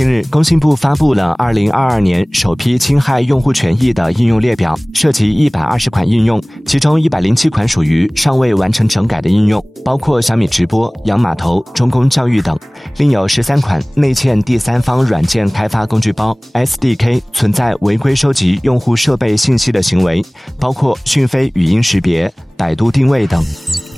近日工信部发布了二零二二年首批侵害用户权益的应用列表涉及一百二十款应用其中一百零七款属于尚未完成整改的应用包括小米直播洋码头中公教育等。另有十三款内嵌第三方软件开发工具包 sdk 存在违规收集用户设备信息的行为包括讯飞语音识别百度定位等。